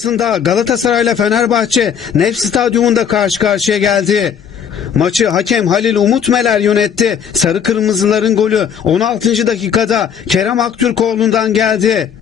haftasında Galatasaray'la Fenerbahçe Nef Stadyumunda karşı karşıya geldi. Maçı hakem Halil Umutmeler yönetti. Sarı Kırmızıların golü 16. dakikada Kerem Aktürkoğlu'ndan geldi.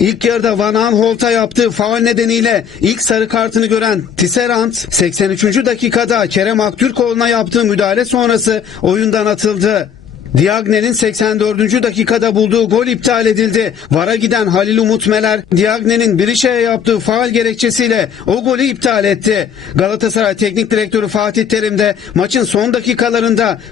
İlk yarıda Van Aanholt'a yaptığı faul nedeniyle ilk sarı kartını gören Tisserand 83. dakikada Kerem Aktürkoğlu'na yaptığı müdahale sonrası oyundan atıldı. Diagne'nin 84. dakikada bulduğu gol iptal edildi. Vara giden Halil Umut Meler, Diagne'nin Birişe'ye yaptığı faal gerekçesiyle o golü iptal etti. Galatasaray Teknik Direktörü Fatih Terim de maçın son dakikalarında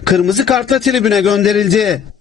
kırmızı kartla tribüne gönderildi.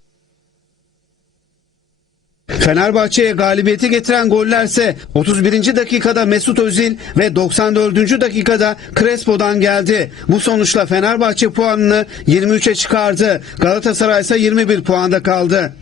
Fenerbahçe'ye galibiyeti getiren gollerse 31. dakikada Mesut Özil ve 94. dakikada Crespo'dan geldi. Bu sonuçla Fenerbahçe puanını 23'e çıkardı. Galatasaray ise 21 puanda kaldı.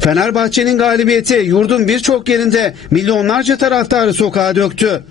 Fenerbahçe'nin galibiyeti yurdun birçok yerinde milyonlarca taraftarı sokağa döktü.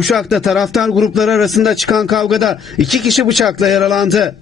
Uşak'ta taraftar grupları arasında çıkan kavgada iki kişi bıçakla yaralandı.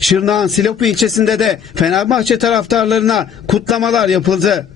Şırnak'ın Silopi ilçesinde de Fenerbahçe taraftarlarına kutlamalar yapıldı.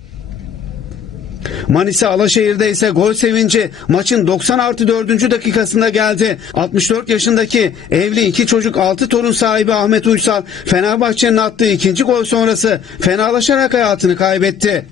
Manisa Alaşehir'de ise gol sevinci maçın 90 artı 4. dakikasında geldi. 64 yaşındaki evli iki çocuk altı torun sahibi Ahmet Uysal Fenerbahçe'nin attığı ikinci gol sonrası fenalaşarak hayatını kaybetti.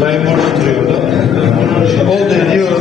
Dayım orada oturuyordu. Oldu kaldı.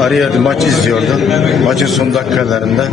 Arıyordu maç izliyordu. Maçın son dakikalarında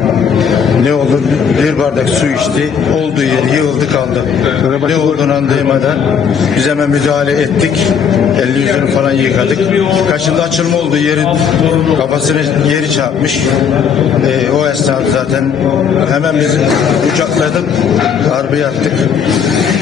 ne oldu? Bir bardak su içti. Olduğu yeri yığıldı kaldı. Ne olduğunu anlayamadan biz hemen müdahale ettik. Elli yüzünü falan yıkadık. Kaşında açılma oldu. Yeri kafasını yeri çarpmış. Ee, o esnada zaten hemen biz uçakladık. Harbi yaptık.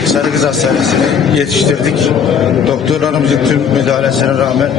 Sarı Kız Hastanesi'ne yetiştirdik. Doktorlarımızın tüm müdahalesine rağmen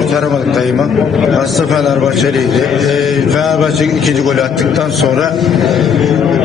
kurtaramadık dayıma. Hasta Fenerbahçeliydi. Ee, Fenerbahçe ikinci golü attıktan sonra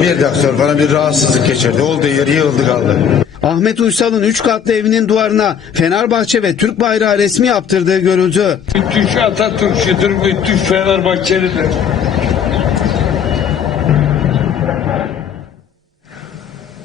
bir dakika sonra falan bir rahatsızlık geçirdi. Olduğu yeri yığıldı kaldı. Ahmet Uysal'ın 3 katlı evinin duvarına Fenerbahçe ve Türk bayrağı resmi yaptırdığı görüldü. Müthiş Atatürkçüdür, müthiş Fenerbahçelidir.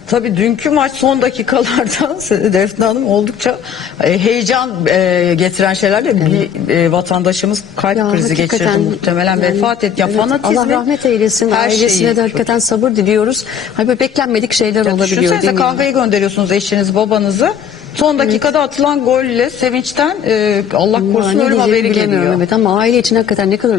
Tabii dünkü maç son dakikalarda Defne Hanım oldukça e, heyecan e, getiren şeylerle bir e, vatandaşımız kalp Ya krizi geçirdi muhtemelen yani, vefat etti. Ya evet, fanatizmin Allah rahmet eylesin. her Ailesine şeyi- de hakikaten sabır diliyoruz. Hani böyle beklenmedik şeyler Ya olabiliyor düşünsenize kahveye gönderiyorsunuz eşiniz babanızı. Son dakikada atılan golle sevinçten e, Allah korusun ölüm haberi geliyor. Evet ama aile için hakikaten ne kadar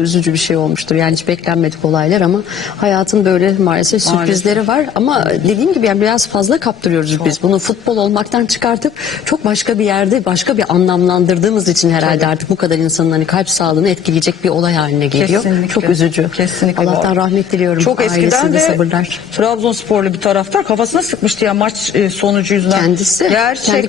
üzücü bir şey olmuştur. Yani hiç beklenmedik olaylar ama hayatın böyle maalesef sürprizleri var. Ama dediğim gibi yani biraz fazla kaptırıyoruz biz. Bunu futbol olmaktan çıkartıp çok başka bir yerde başka bir anlamlandırdığımız için herhalde Tabii. artık bu kadar insanın hani kalp sağlığını etkileyecek bir olay haline geliyor. Kesinlikle. Çok üzücü. Kesinlikle. Allah'tan rahmet diliyorum. Çok eskiden Ailesine de sabırlar. Trabzonsporlu bir taraftar kafasına sıkmıştı ya maç e, sonucu yüzünden. Kendisi. Gerçekten. Kendi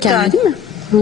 kendine değil mi? Hı.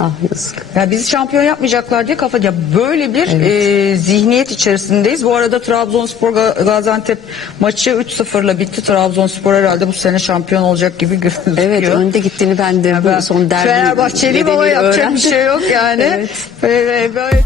Ah yazık. Ya bizi şampiyon yapmayacaklar diye kafa ya böyle bir e, zihniyet içerisindeyiz. Bu arada Trabzonspor Ga- Gaziantep maçı 3-0'la bitti. Trabzonspor herhalde bu sene şampiyon olacak gibi gözüküyor. Evet önde gittiğini ben de Ya bu ben son derbi Fenerbahçeliyim ama nedeniyle yapacak bir öğrendim. şey yok yani. Evet. Ve- ve- böyle